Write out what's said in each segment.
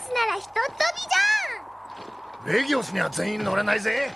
スならひとっ飛びじゃん。レギオスには全員乗れないぜ。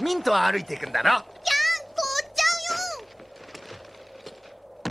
ミントは歩いていくんだろ。キャン凍っち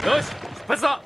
ゃうよ。よし出発だ。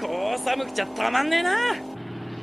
こう寒くちゃたまんねえな。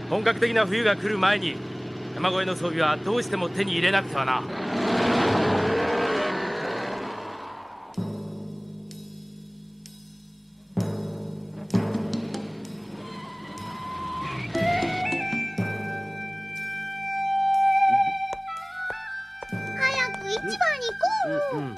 本格的な冬が来る前に山越えの装備はどうしても手に入れなくてはな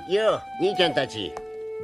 よ、よう兄ちゃんたち。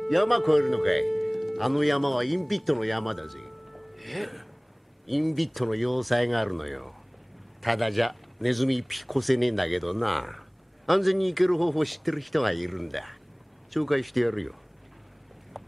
山越えるのかい。あの山はインビットの山だぜ。インビットの要塞があるのよ。ただじゃネズミ一匹越せねえんだけどな。安全に行ける方法知ってる人がいるんだ。紹介してやるよ。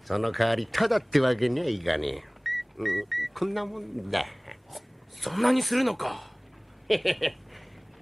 その代わりただってわけにはいかねえ、うん、こんなもんだ。そんなにするのか？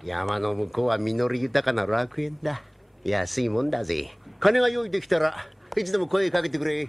山の向こうは実り豊かな楽園だ。安いもんだぜ金が用意できたらいつでも声かけてくれ。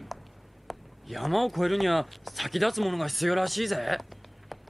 山を越えるには先立つものが必要らしいぜ。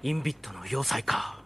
インビットの要塞か。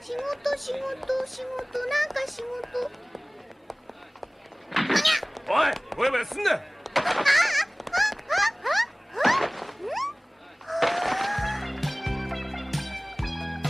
仕事仕事仕事。なんか仕事。おいぼやぼやすん。な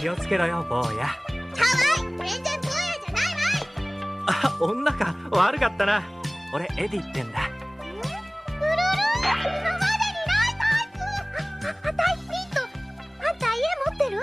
気をつけろよ坊やあ女か悪かったな。俺エディってんだ。うるる今までにないタイプ。ああタイピント。あんた家持ってる？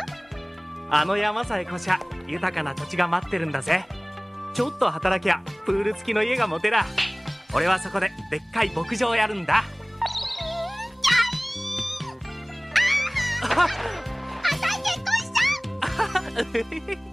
あの山さえ越しゃ豊かな土地が待ってるんだぜ。ちょっと働きゃプール付きの家が持てら。俺はそこででっかい牧場をやるんだ。あたい結婚しちゃう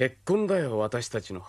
結婚だよ私たちの。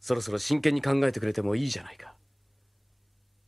そろそろ真剣に考えてくれてもいいじゃないか。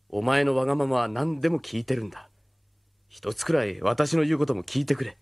お前のわがままは何でも聞いてるんだ。一つくらい私の言うことも聞いてくれ。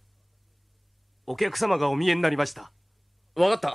お客様がお見えになりました。わかっ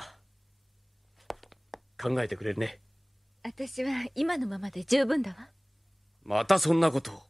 た。考えてくれるね。私は今のままで十分だわ。またそんなことを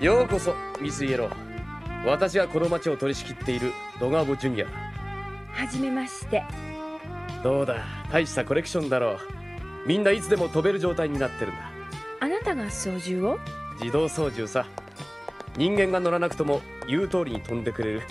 ようこそミスイエロー。私がこの町を取り仕切っているドガーボジュニアだ。はじめまして。どうだ大したコレクションだろう。みんないつでも飛べる状態になってるんだ。あなたが操縦を？自動操縦さ。人間が乗らなくとも言う通りに飛んでくれる。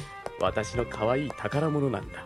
私の可愛い宝物なんだ。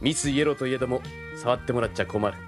ミスイエローといえども触ってもらっちゃ困る。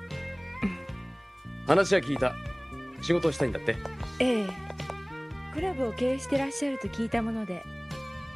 話は聞いた。仕事をしたいんだって？ええクラブを経営してらっしゃると聞いたもので。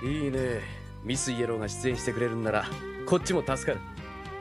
いいね。ミスイエローが出演してくれるんならこっちも助か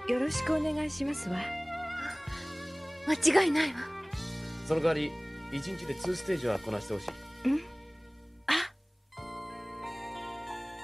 る。よろしくお願いしますわ。間違いないわ。その代わり1日で2ステージはこなしてほしい。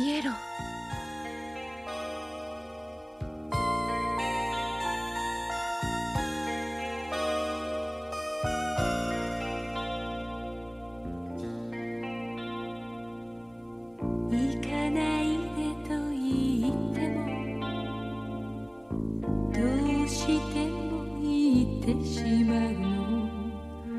イエロー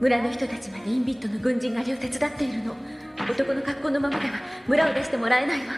村の人たちまでインビットの軍人狩りを手伝っているの。男の格好のままでは村を出してもらえないわ。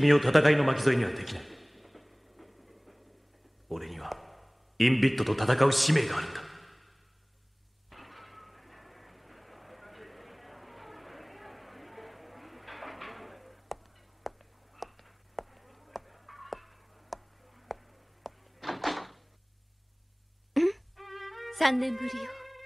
君を戦いの巻き添えにはできない。俺にはインビットと戦う使命があるんだ。3年ぶりよ。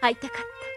会いたかった。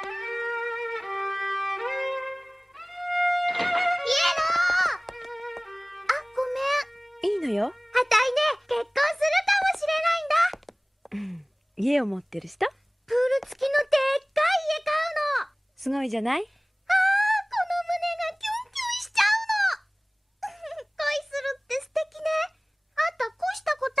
じゃない？あーこの胸がキュンキュンしちゃうの。恋するって素敵ね。あんた恋したこと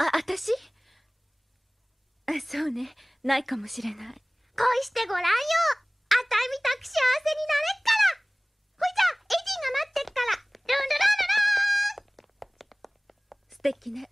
ある？あ私？あそうね。ないかもしれない。恋してごらんよ。あたいみたく幸せになれっから。ほいじゃエディが待ってっから。ルンルラルラ素敵ね。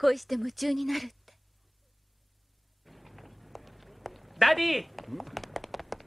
恋して夢中になるって。ダディ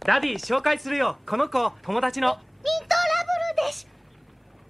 Daddy 紹介するよ。この子友達の。ミントラブルです。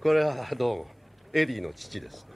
これはどうもエディの父です。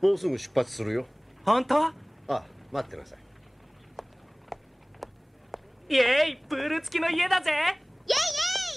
もうすぐ出発するよ。本当？あ待ってなさい。イエーイプール付きの家だぜ。イェイ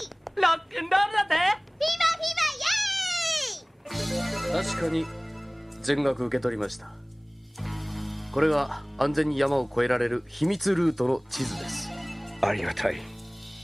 イ！ェイロックンロールだぜ。フィーバーフィーバーイェーイ！確かに全額受け取りました。これが安全に山を越えられる秘密ルートの地図ですありがたい。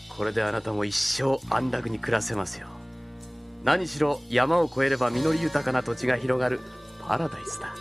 これであなたも一生安楽に暮らせますよ。何しろ山を越えれば実り豊かな土地が広がるパラダイスだ。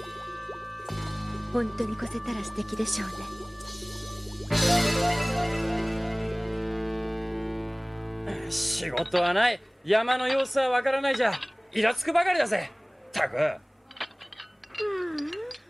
本当に越せたら素敵でしょうね。仕事はない。山の様子はわからないじゃ。イラつくばかりだぜ。たく。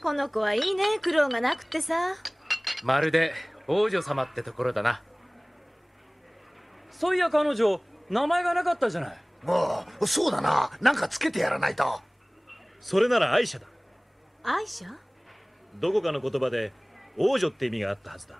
この子はいいね。苦労がなくてさ。まるで王女様ってところだなそういや彼女名前がなかったじゃない。もうそうだな。なんかつけてやらないと。それなら愛車だ。アイシャ？どこかの言葉で王女って意味があったはずだ。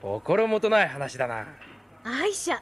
心もとない話だな。アイシャ。い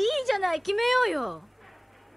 いじゃない決めようよ。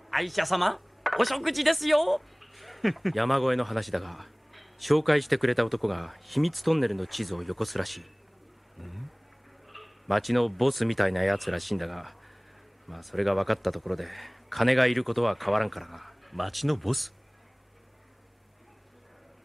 愛車様お食事ですよ。山越えの話だが紹介してくれた男が秘密トンネルの地図をよこすらしい町のボスみたいなやつらしいんだがまあそれが分かったところで金がいることは変わらんからな。町のボス？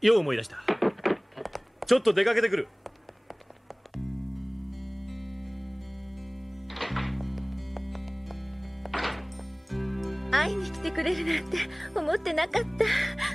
よう思い出した。ちょっと出かけてくる。会いに来てくれるなんて思ってなかっ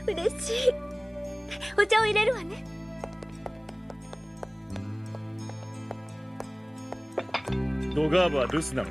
た。嬉しい。お茶を入れるわねドガーブは留守なの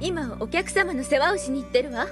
今お客様の世話をしに行ってるわ。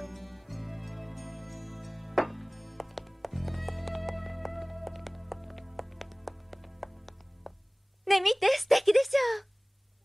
ね見て素敵でしょ。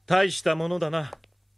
大したものだな。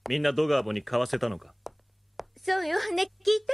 みんなドガーボに買わせたのか？そうよ。ね聞いて。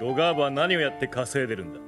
ドガーボは何をやって稼いでるんだ？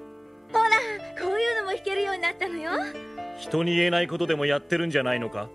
よ。人に言えないことでもやってるんじゃないのか？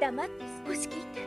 黙って少し聞いて。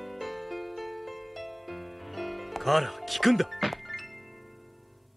カーラ聞くんだ。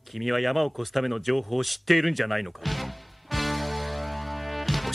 君は山を越すための情報を知っているんじゃないのか？教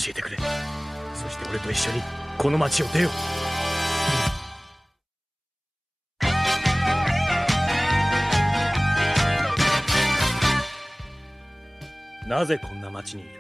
えてくれ。そして俺と一緒にこの町を出よう。なぜこんな町にいる？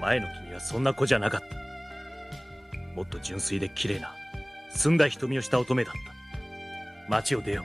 前の君はそんな子じゃなかった。もっと純粋で綺麗な澄んだ瞳をした乙女だった。町を出よ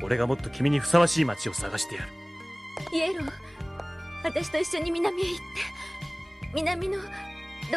う。俺がもっと君にふさわしい町を探してやる。イエロー私と一緒に南へ行って南のど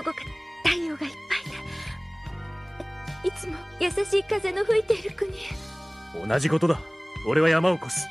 こか太陽がいっぱいでいつも優しい風の吹いている国へ。同じことだ。俺は山を越す。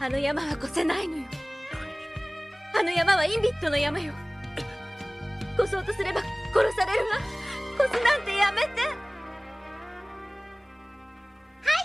あの山は越せないのよあの山はインビットの山よ。越そうとすれば殺されるわ。越すなんてやめて。はい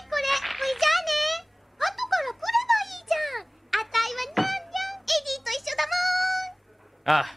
これほいじゃあね。後から来ればいいじゃん。あたいはニャンニャンエディと一緒だもん。ああ。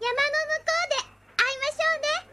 山の向こうで会いましょうね。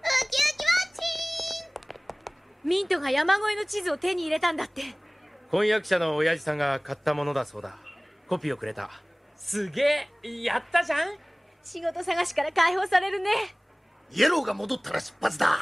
ウキウキウォッチン。ミントが山越えの地図を手に入れたんだって。婚約者の親父さんが買ったものだそうだコピーをくれた。すげえやったじゃん。仕事探しから解放されるね。イエローが戻ったら出発だ。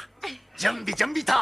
準備準備と。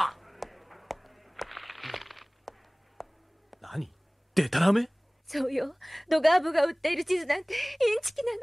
何？デタラメそうよ。ドガーブが売っている地図なんてインチキなの。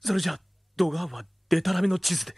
それじゃあドガーブはデタラメの地図で。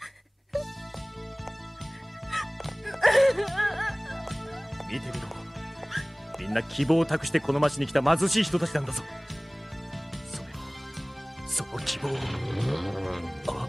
見てみろみんな希望を託してこの町に来た貧しい人たちなんだぞ。それをその希望を。あ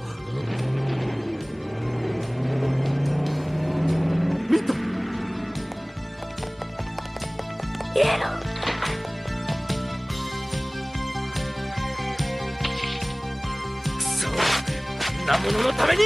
ミントイエロー。なもののために。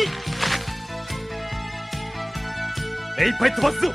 目いっぱい飛ばすぞ。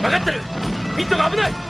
分かってる。ミントが危ない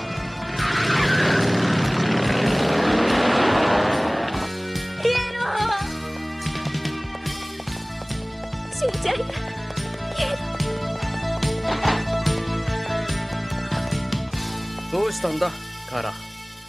したんだカラ。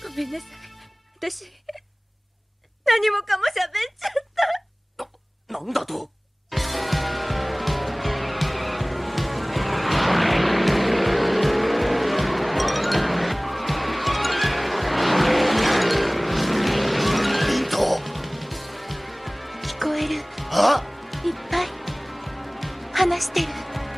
ごめんなさい。私何もかも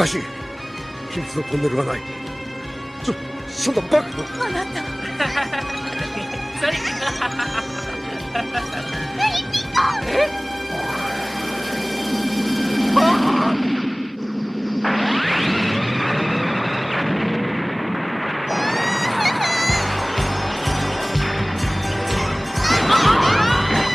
おかしい秘密のトンネルがない。そそんなバカな。あなた。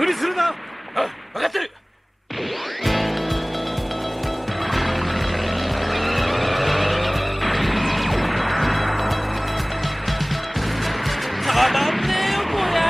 無理するな。あ分かってる。たまんねえよこりゃ。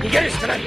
逃げるしかない。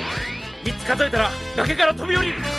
3つ数えたら崖から飛び降りる。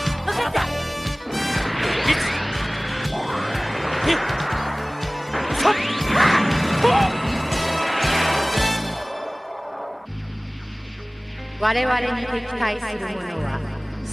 我々に敵対する者は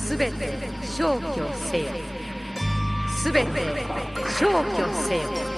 全て消去せよ。全て消去せよ。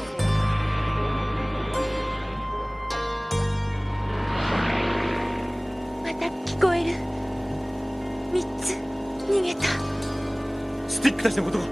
たちのことが。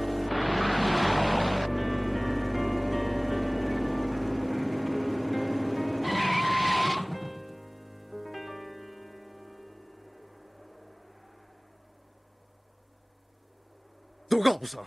ドガーさん。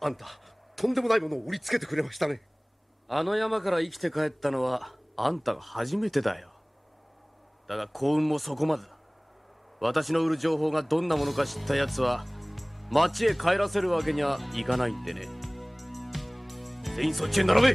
あんたとんでもないものを売りつけてくれましたね。あの山から生きて帰ったのはあんたが初めてだよ。だが幸運もそこまでだ。私の売る情報がどんなものか知った奴は町へ帰らせるわけにはいかないんでね。全員そっちへ並べ。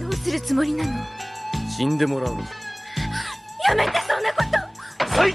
どうするつもりなの？死んでもらう。のやめてそんなこと。はい。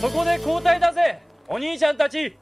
そこで交代だぜ。お兄ちゃんたち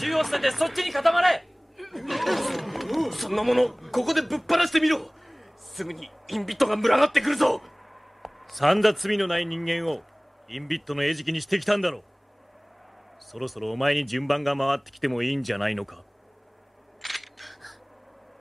銃を捨ててそっちに固まれ。そんなものここでぶっ放してみろ。すぐにインビットが群がってくるぞ。三だ罪のない人間をインビットの餌食にしてきたんだろう。そろそろお前に順番が回ってきてもいいんじゃないのか。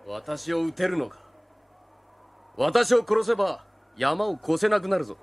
私を撃てるのか。私を殺せば山を越せなくなるぞ。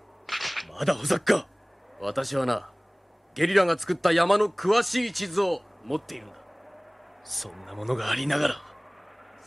まだほざっか。私はなゲリラが作った山の詳しい地図を持っているんだそんなものがありながら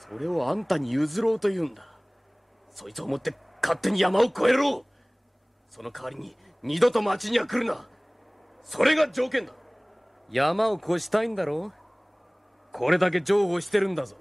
それをあんたに譲ろうというんだ。そいつを持って勝手に山を越えろ。その代わりに二度と町には来るな。それが条件だ。山を越したいんだろこれだけ譲歩してるんだぞ。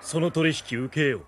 その取引受けよう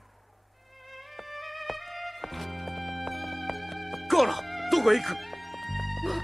こへ行く。もう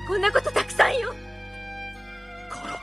こんなことたくさんよ。カーラ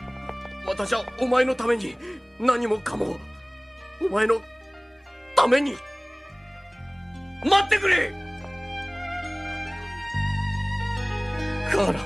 私はお前のために何もかもお前のために。待ってくれ。カーラ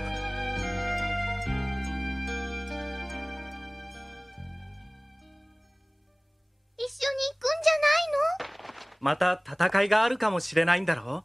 一緒に行くんじゃないの？また戦いがあるかもしれないんだろ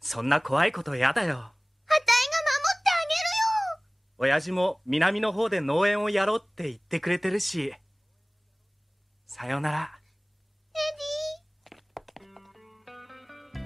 そんな怖いことやだよ親父も南の方で農園をやろうって言ってくれてるし。さよなら。エ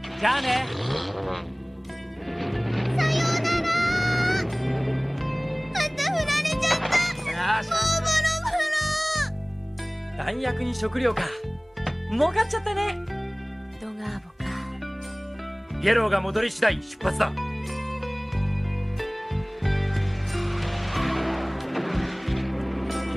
ディじゃあね。さようなら。また振られちゃった。もうボロボロ。弾薬に食料か。儲かっちゃったね。ドガーボか。イエローが戻り次第出発だ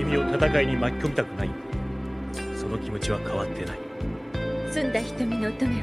君を戦いに巻き込みたくない。その気持ちは変わってない。澄んだ瞳の乙女は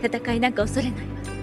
戦いなんか恐れないわ。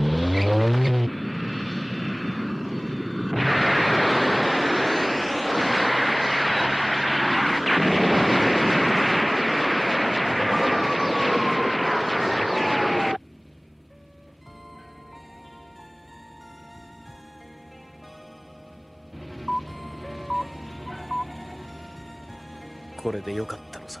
でよかったのさ。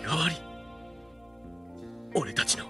身代わり。俺たちの。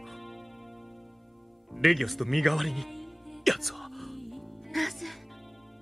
レギオスと身代わりに。奴は。なぜ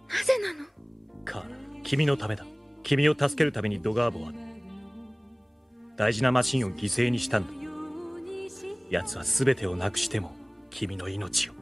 なぜなの？カーラ君のためだ。君を助けるためにドガーボは。大事なマシンを犠牲にしたんだ。奴は全てをなくしても君の命を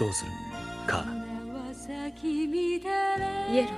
どうする？カーライエロー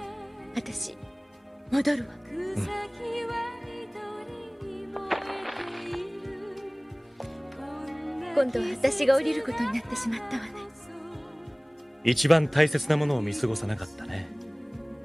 私戻るわ。今度は私が降りることになってしまったわね。一番大切なものを見過ごさなかったね。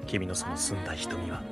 君のその澄んだ瞳は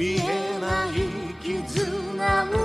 見えない絆を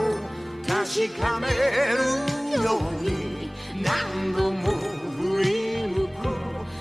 確かめるように何度も振り向く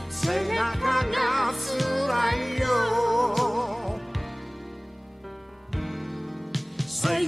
背中が辛いよさ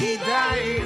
る